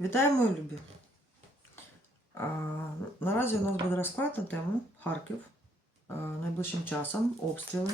Вітаю, мої любі! А, наразі у нас буде розклад на тему Харків. А, найближчим часом обстріли.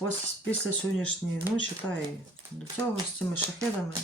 Ось після сьогоднішньої ночі та і до цього з цими шахедами,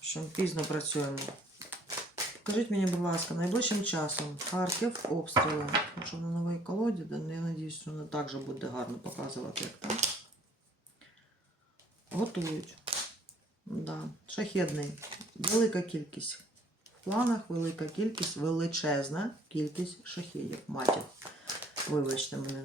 що пізно працюємо. Скажіть мені, будь ласка, найближчим часом Харків обстріли. Якщо на новій колоді, я що вона також буде гарно показувати, як там. Готують. Да, шахедний. Велика кількість. В планах велика кількість, величезна кількість шахедів. Матів. Вибачте мене.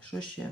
Що ще?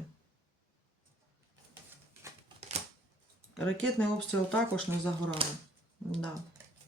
Ракетний обстріл також не за горами. Да.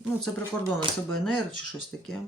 Ну, це прикордонно, це БНР чи щось таке.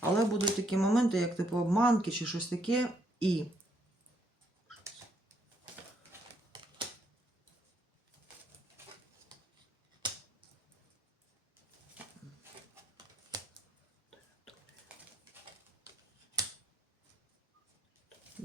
Але будуть такі моменти, як типу обманки чи щось таке. І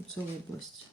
Це область.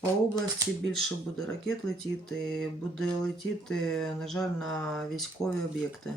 По області більше буде ракет летіти, буде летіти, на жаль, на військові об'єкти.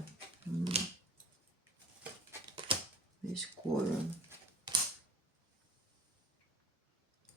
Військові.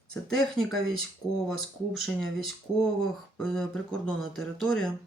Це техніка військова, скупчення військових, е, прикордонна територія.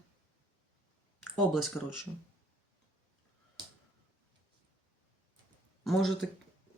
Область, коротше. Може,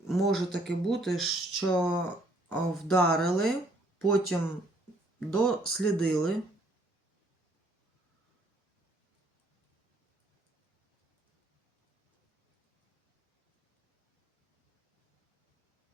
може таки бути, що вдарили, потім дослідили.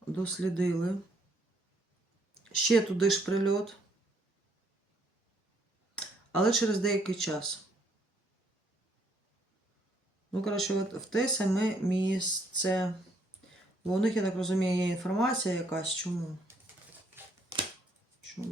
Дослідили. Ще туди ж прильот. Але через деякий час. Ну, коротше, от в те саме місце. Бо у них, я так розумію, є інформація якась. Чому? Чому?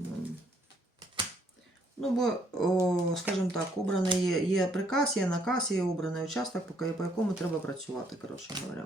Ну, бо, о, скажімо так, обраний є, є приказ, є наказ, є обраний участок, по, якому треба працювати, коротше говоря.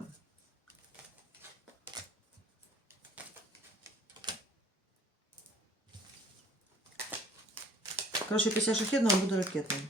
Коротше, після шахідного буде ракетним.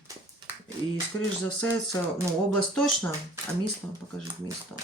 І, скоріш за все, це ну, область точно, а місто, покажіть. Місто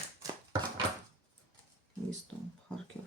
Харків.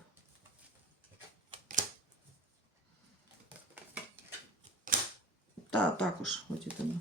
Та, також летітиме.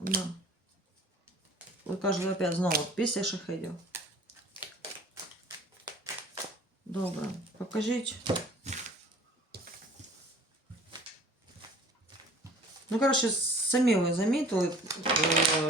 Да. Ви опять знову після шахедів. Добре. Покажіть. Ну, коротше, самі ви замітили,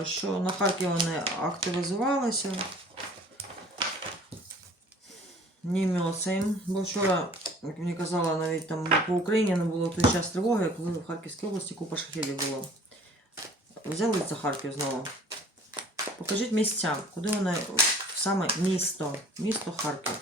що на Харків вони активізувалися. Німецем. Бо вчора, як мені казала, навіть там по Україні не було той час тривоги, коли в Харківській області купа шахедів було. Взяли за Харків знову. Покажіть місця, куди вони саме місто. Місто Харків.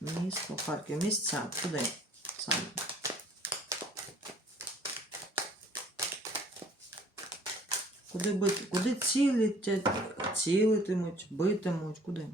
Місто Харків. Місця. Куди? Саме. Куди бити? Куди цілітять, цілитимуть, битимуть? Куди?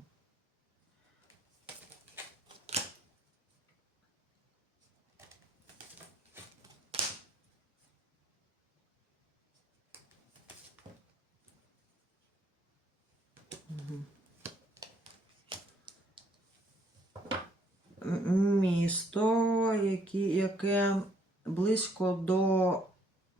Місто, які, яке близько до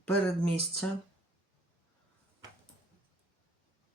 передмістя.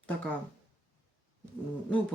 Така. Ну,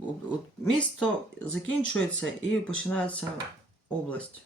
От місто закінчується і починається область.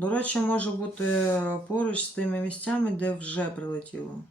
До речі, може бути поруч з тими місцями, де вже прилетіло.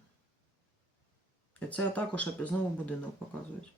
І це також знову будинок показують.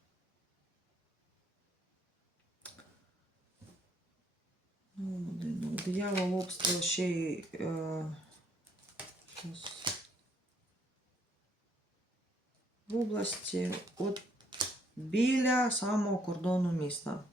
Диявол обстріл ще й. Е, в області от біля самого кордону міста.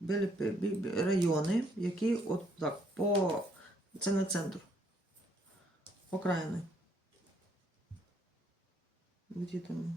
Біля бі- бі- райони, які от так по. Це не центр. Окраїни. Где там?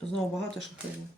Знову багато шахедів.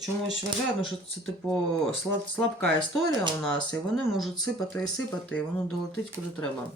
Чомусь вважаю, ну, що це, типу, слабка історія у нас, і вони можуть сипати і сипати, і воно долетить куди треба.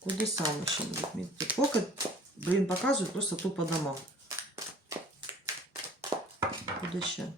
Куди саме ще будуть мітити? Поки, блін, показують просто тупо дома. Куди ще?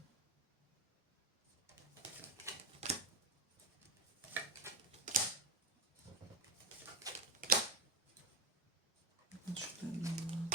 От що я думала.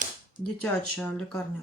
Дитяча лікарня.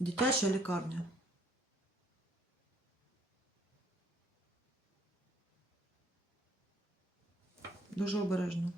Дитяча лікарня. Дуже обережно.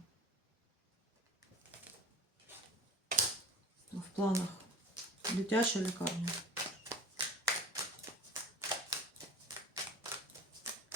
В планах. Дитяча лікарня.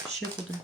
Ще куди?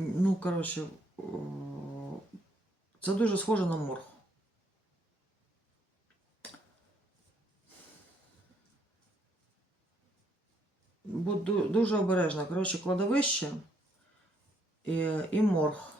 Ну, коротше, це дуже схоже на морг. Буду дуже обережно. Коротше, кладовище і, і морг.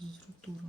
Что за структура?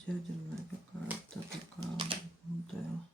Пятиядерная какая-то такая да.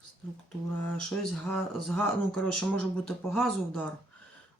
структура. Щось га, з га, ну, коротше, може бути по газу вдар.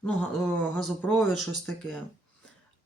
Ну, газопровід, щось таке.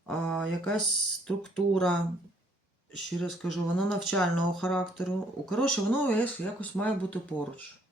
А, якась структура, ще раз кажу, вона навчального характеру. Коротше, воно якось має бути поруч.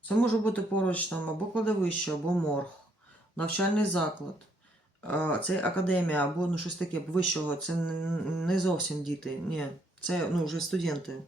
Це може бути поруч там або кладовище, або морг, навчальний заклад. Це академія або ну, щось таке вищого. Це не зовсім діти. Ні, це ну, вже студенти.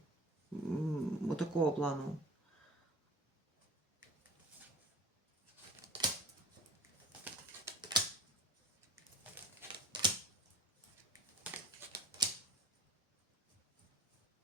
М, Отакого плану.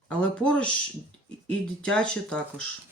Але поруч і дитячі також.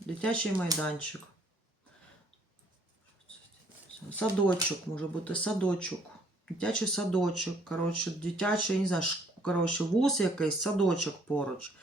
Дитячий майданчик. Садочок, може бути садочок. Дитячий садочок. Коротше, дитячий, не знаю, коротше, вуз якийсь, садочок поруч.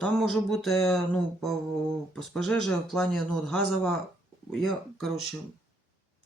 Там може бути, ну, по, по пожежі в плані ну, от газова. Я, коротше,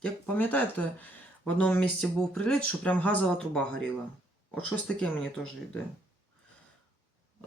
як пам'ятаєте, в одному місці був приліт, що прям газова труба горіла. От щось таке мені теж йде.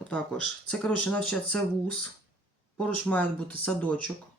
Також. Це, коротше, навчать, вуз. Поруч має бути садочок.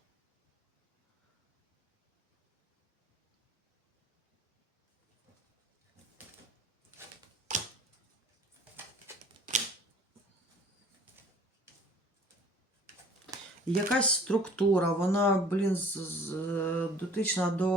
Якась структура, вона, блін, з, з- дотична до,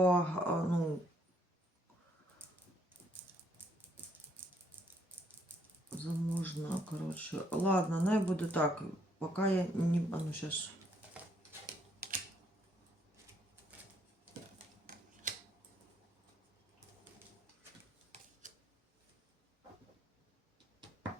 а, ну, заможна, коротше. Ладно, най буде так. Поки я не... А ну, сейчас.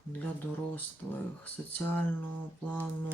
Для дорослих, соціального плану,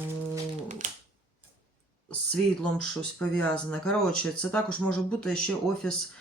світлом щось пов'язане. Коротше, це також може бути ще офіс,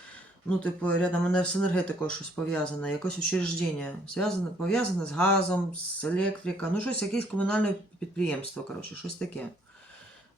ну, типу, рядом з енергетикою щось пов'язане, якесь учреждення, зв'язане, пов'язане з газом, з електрика, ну, щось, якесь комунальне підприємство, коротше, щось таке.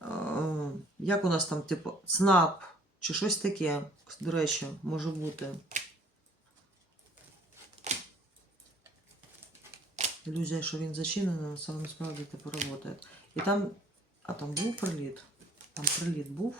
Е, Як у нас там, типу, ЦНАП чи щось таке, до речі, може бути. Ілюзія, що він зачинений, але саме насправді типу працює. І там. А там був приліт? Там приліт був.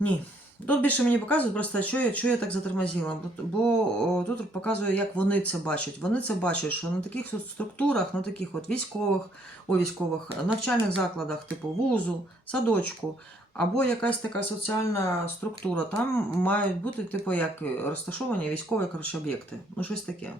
Ні. Тут більше мені показують просто, що я, що я так затормозила. Бо, бо тут показує, як вони це бачать. Вони це бачать, що на таких структурах, на таких от військових, о, військових навчальних закладах, типу вузу, садочку, або якась така соціальна структура, там мають бути, типу, як розташовані військові коротше, об'єкти. Ну, щось таке.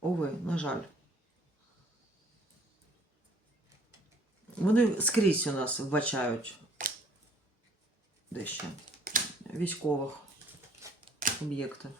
Ови, на жаль. Вони скрізь у нас вбачають де ще військових об'єктів.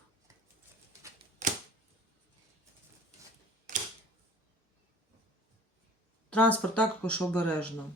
Транспорт також обережно.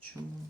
Чому?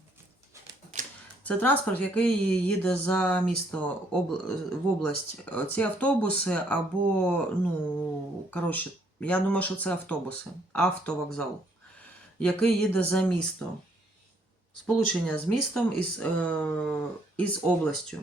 Це транспорт, який їде за місто в область. Ці автобуси або, ну, коротше, я думаю, що це автобуси. Автовокзал, який їде за місто. Сполучення з містом із, е, із областю.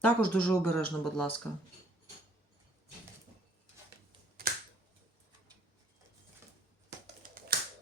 Також дуже обережно, будь ласка.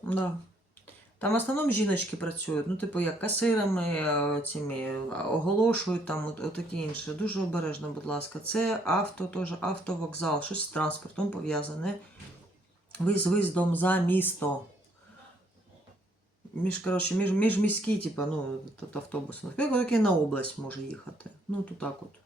Да. Там в основному жіночки працюють, ну, типу, як касирами, е, цими, оголошують там от, от інше. Дуже обережно, будь ласка. Це авто, теж автовокзал, щось з транспортом пов'язане. Ви з виїздом за місто. Між, коротше, між, міжміський, типу, ну, тут автобус. Який на область може їхати. Ну, то так от.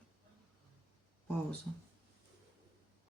Пауза.